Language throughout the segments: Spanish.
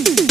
Mm-hmm.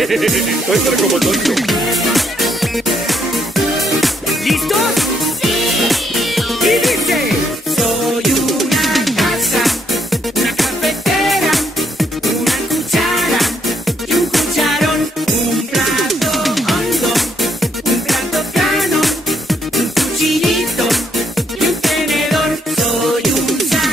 Entra como tonto.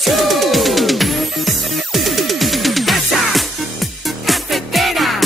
¡Chuuu! Casa, cafetera,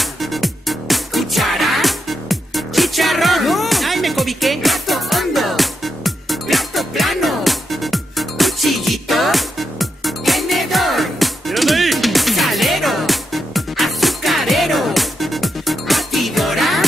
cuchara, chicharrón. ¡Ay, me cobiqué! Gato hondo, plato plano, cuchillito, tenedor. ¡Déle! Salero, azucarero, patidora,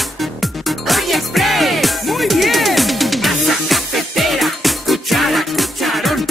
oye, espré. ¡Muy bien! Casa, cafetera, cuchara, cucharón.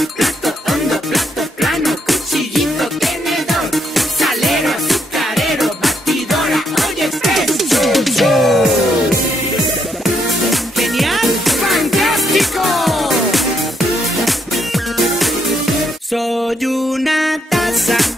casa.